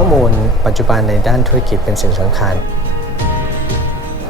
ข้อมูลปัจจุบันในด้านธุรกิจเป็นสิ่งสำคัญ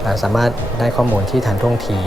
เราสามารถได้ข้อมูลที่ทันท่วงที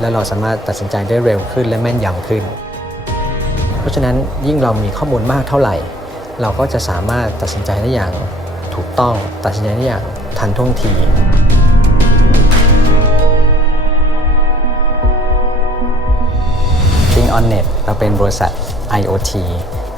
และเราสามารถตัดสินใจได้เร็วขึ้นและแม่นยำขึ้น เพราะฉะนั้นยิ่งเรามีข้อมูลมากเท่าไหร่ เราก็จะสามารถตัดสินใจได้อย่างถูกต้องตัดสินใจได้อย่างทันท่วงที Think on Net เราเป็นบริษัท IoT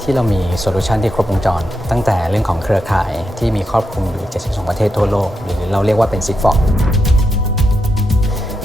ที่เรามีโซลูชันที่ครบวงจร ตั้งแต่เรื่องของเครือข่ายที่มีครอบคลุมอยู่ 72 ประเทศทั่วโลก หรือเราเรียกว่าเป็น Sigfox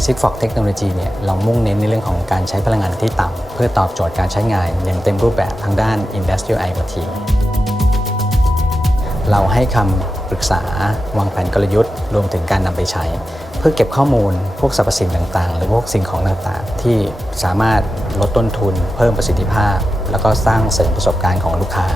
Sigfox เทคโนโลยีเนี่ยเรามุ่งเน้นในเรื่องของการใช้พลังงานที่ต่ำ เพื่อตอบโจทย์การใช้งานอย่างเต็มรูปแบบทางด้าน Industrial IoT เราให้คำปรึกษาวางแผนกลยุทธ์ รวมถึงการนำไปใช้ เพื่อเก็บข้อมูลพวกสรรพสิ่งต่างๆ หรือพวกสิ่งของต่างๆ ที่สามารถลดต้นทุน เพิ่มประสิทธิภาพ แล้วก็สร้างเสริมประสบการณ์ของลูกค้า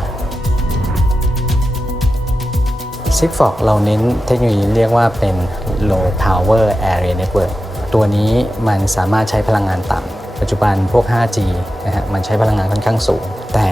s i g f o x เราเน้นเทคโนโลยีเรียกว่าเป็น low power area network ตัวนี้มันสามารถใช้พลังงานต่ำปัจจุบันพวก 5G นะฮะมันใช้พลังงานค่อนข้างสูง แต่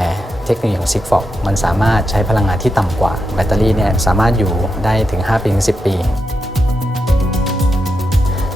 เทคโนโลยีของ s i g f o x มันสามารถใช้พลังงานที่ต่ำกว่า แบตเตอรี่เนี่ยสามารถอยู่ได้ถึง 5 ปีถึง 10 ปี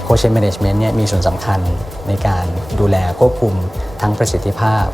โคเชนแมネจเมนต์เนี่ยมีส่วนสำคัญในการดูแลควบคุมทั้งประสิทธิภาพ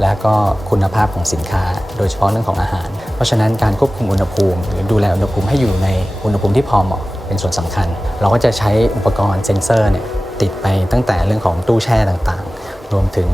และก็คุณภาพของสินค้า โดยเฉพาะเรื่องของอาหาร เพราะฉะนั้นการควบคุมอุณหภูมิ หรือดูแลอุณหภูมิให้อยู่ในอุณหภูมิที่พอเหมาะเป็นส่วนสำคัญ เราก็จะใช้อุปกรณ์เซ็นเซอร์เนี่ยติดไปตั้งแต่เรื่องของตู้แช่ต่างๆ รวมถึง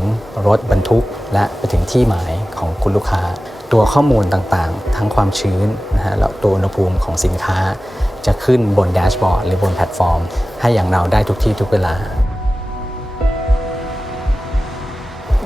รถบรรทุก และไปถึงที่หมายของคุณลูกค้า ตัวข้อมูลต่างๆ ทั้งความชื้นนะฮะแล้วตัวอุณหภูมิของสินค้า จะขึ้นบนแดชบอร์ดหรือบนแพลตฟอร์ม ให้อย่างเราได้ทุกที่ทุกเวลา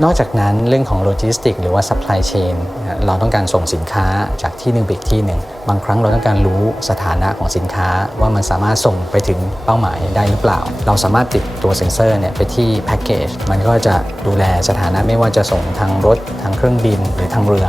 นอกจากนั้นเรื่องของโลจิสติกหรือว่า supply chain นเราต้องการส่งสินค้าจากที่หนึ่งไปอีกที่หนึ่ง บางครั้งเราต้องการรู้สถานะของสินค้าว่ามันสามารถส่งไปถึงเป้าหมายได้หรือเปล่า เราสามารถติดตัวเซ็นเซอร์เนี่ยไปที่แพ็กเกจมันก็จะดูแลสถานะไม่ว่าจะส่งทางรถทางเครื่องบินหรือทางเรือ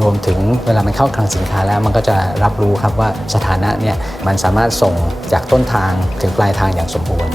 รวมถึงเวลามันเข้าคลังสินค้าแล้วมันก็จะรับรู้ครับว่าสถานะเนี่ยมันสามารถส่งจากต้นทางถึงปลายทางอย่างสมบูรณ์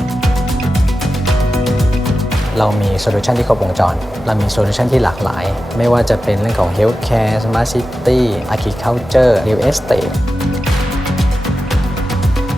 เรามีโซลูชันที่ครบวงจร เรามีโซลูชันที่หลากหลาย ไม่ว่าจะเป็นเรื่องของ Healthcare Smart City Agriculture Real Estate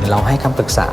เราให้คำปรึกษา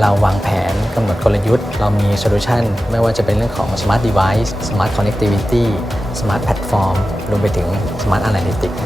เราวางแผนกำหนดกลยุทธ์ เรามีโซลูชันไม่ว่าจะเป็นเรื่องของ Smart Device Smart Connectivity Smart Platform รวมไปถึง Smart Analytics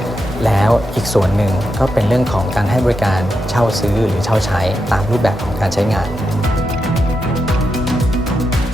แล้วอีกส่วนหนึ่งก็เป็นเรื่องของการให้บริการเช่าซื้อหรือเช่าใช้ตามรูปแบบของการใช้งาน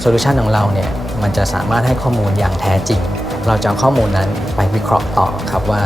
โซลูชันของเราเนี่ยมันจะสามารถให้ข้อมูลอย่างแท้จริง เราจะเอาข้อมูลนั้นไปวิเคราะห์ต่อครับว่า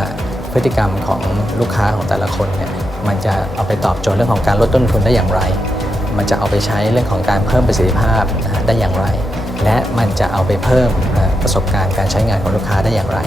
พฤติกรรมของลูกค้าของแต่ละคนเนี่ยมันจะเอาไปตอบโจทย์เรื่องของการลดต้นทุนได้อย่างไร มันจะเอาไปใช้เรื่องของการเพิ่มประสิทธิภาพได้อย่างไร และมันจะเอาไปเพิ่มประสบการณ์การใช้งานของลูกค้าได้อย่างไร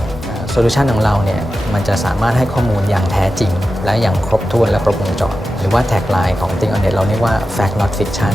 โซลูชันของเราเนี่ยมันจะสามารถให้ข้อมูลอย่างแท้จริง และอย่างครบถ้วนและครบวงจรหรือว่าแท็กไลน์ของ t h i n g on Net เราเรียกว่า fact not fiction